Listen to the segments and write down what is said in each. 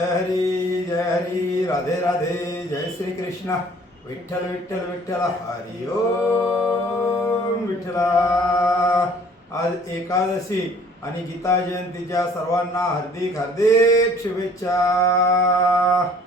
जय हरी जय हरी राधे राधे जय श्री कृष्ण विठ्ठल विठ्ठल विठ्ठल हरी ओम विठ्ठला. आज एकादशी आणि गीता जयंतीच्या सर्वांना हार्दिक हार्दिक शुभेच्छा.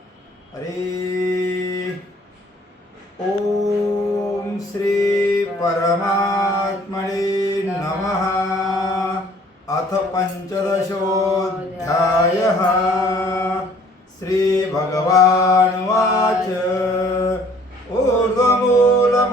हरी. ओम श्री परमात्मने नमः. अथ पञ्चदशोऽध्यायः श्रीभगवानुवाच ऊर्ध्वमूलमदशाखम्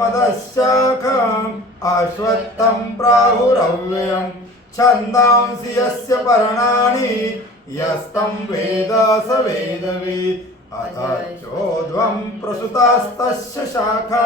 अश्वत्थं प्राहुरव्ययम् छन्दांसि यस्य पर्णानि यस्तं वेद स वेदवित् अथ चोध्वं प्रसुतास्तस्य शाखा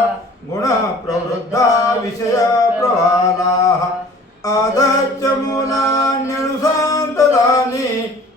गुणप्रवृद्धा विषयप्रवालाः अधश्च मूलान्यनुसन्ततानि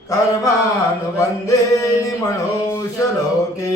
कर्मानुबन्धेनि मनुष्यलोके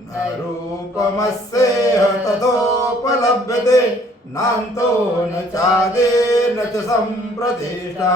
न रूपमस्येह तथोपलभ्यते नान्तो न चादे न च सम्प्रतिष्ठा।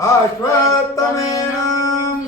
अश्वत्थमेन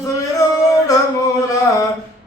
सुविरूढमूल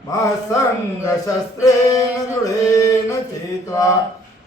महसङ्गशस्त्रेण दृढेन चित्वा।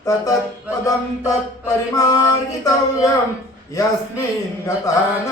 ततत्पदं तत्परिमार्गितव्यम् यस्मिन् गता न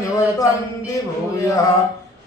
निवर्तन्ति भूयः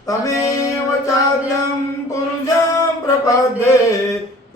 तमेव चाद्यं पुरुषं प्रपद्ये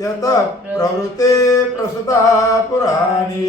यतः प्रवृते प्रसुता पुराणि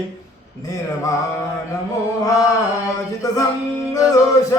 निर्माणमोहाजितसङ्गदोष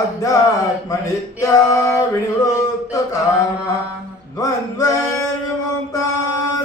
अध्यात्मनित्या विनिवृत्तकामा द्वन्द्वैर्विमुक्ता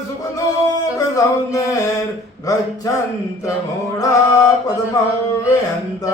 सुखदुःखसौन्दैर्गच्छन्त मूढा पदमव्ययन्त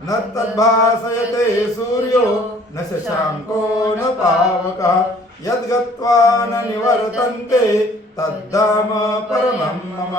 न तद्भासयते सूर्यो न शशाङ्को न पावकः यद्गत्वा न निवर्तन्ते तद्धाम परमं मम।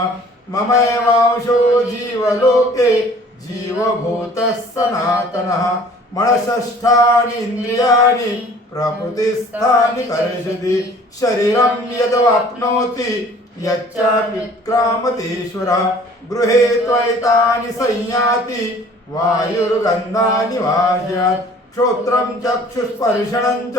ममैवांशो जीवलोके जीवभूतः सनातनः। मनषष्ठानि इन्द्रियाणि प्रकृतिस्थानि कर्षति शरीरं यद्वाप्नोति यच्चापिक्रामतीश्वरः गृहे त्वैतानि संयाति। वायुर्गन्धानि वाह्यात् श्रोत्रं चक्षुस्पर्शनं च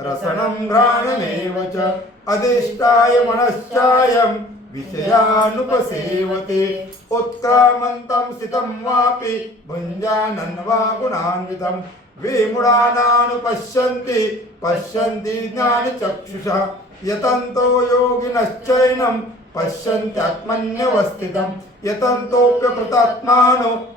रसनं घ्राणमेव च अधिष्ठाय मनश्चायं विषयानुपसेवते। उत्क्रामन्तं स्थितं वापि भुञ्जानन् वा गुणान्वितं। विमुडानानुपश्यन्ति पश्यन्ति ज्ञानचक्षुषः यतन्तो योगिनश्चैनं पश्यन्त्यात्मन्यवस्थितं। यतन्तोऽप्यकृतात्मानो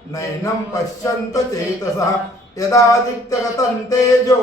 नैनं पश्यन्त चेतसः। यदादित्यगतं तेजो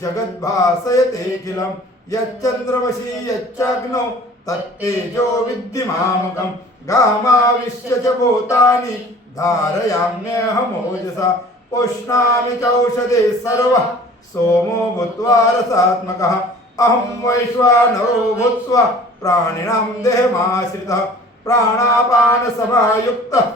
जगद्भासयतेऽखिलं यच्चन्द्रमसि यच्चाग्नौ तत्तेजो विद्धिमामकं गामाविश्य च भूतानि धारयाम्यहमोजसा। उष्णामि चौषधे सर्वः सोमो भूत्वा रसात्मकः। अहं वैश्वानरो भूत्वा प्राणिनां देहमाश्रितः। प्राणापानसभायुक्तः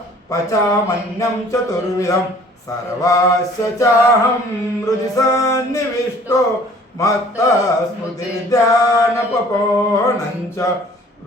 पचामन्यं चतुर्विधम्। सर्वास्य चाहं हृदि सन्निविष्टो मत्तः स्मृतिर्ध्यानपपोणञ्च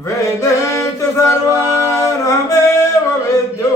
वेदे च सर्वानहमेव वेद्यो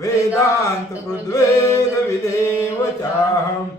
वेदान्तकृद्वेदविदेव चाहम्।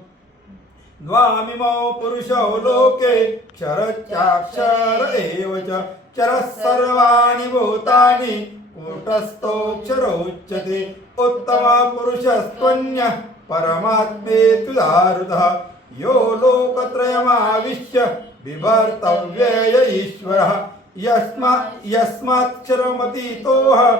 द्वामिमौ पुरुषौ लोके क्षरच्चाक्षर एव च चरः सर्वाणि भूतानि कूटस्थोऽक्षरोच्यते उत्तमपुरुषस्त्वन्यः परमात्मेत्युदारुतः यो लोकत्रयमाविश्य बिभर्तव्यय ईश्वरः यस्मा यस्माक्षरमतीतोह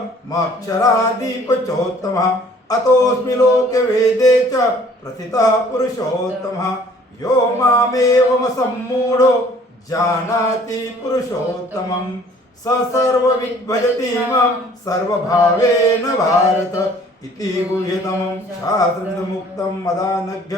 माक्षरादीपचोत्तमः। अतोऽस्मि लोके वेदे च प्रथितः पुरुषोत्तमः। यो मामेवमसम्मूढो जानाति पुरुषोत्तमम्। स सर्वविद्भजति मां सर्वभावेन भारत इति गुह्यतमं। शास्त्रमिदमुक्तं मदानघ्य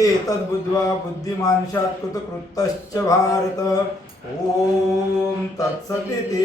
एतद्बुद्ध्वा बुद्धिमान् स्यात् कृतकृतश्च भारत। ॐ तत्सदिति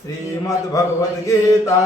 श्रीमद्भगवद्गीता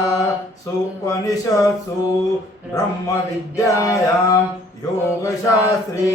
सुपनिषत्सु ब्रह्मविद्यायां योगशास्त्रे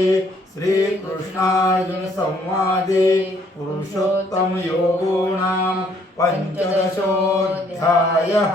श्रीकृष्णार्जुनसंवादे पुरुषोत्तमयोगो नाम पञ्चदशोऽध्यायः।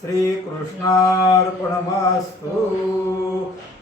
श्रीकृष्णार्पणमस्तु।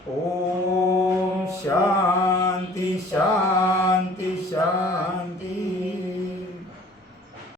ॐ शान्ति शान्ति।